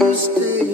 you stay.